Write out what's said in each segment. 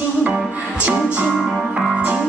轻轻，轻轻，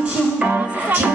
轻轻。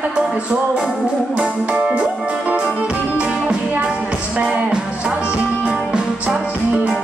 festa começou. E as na espera, sozinho, sozinho.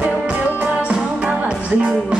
Meu, meu coração tá vazio.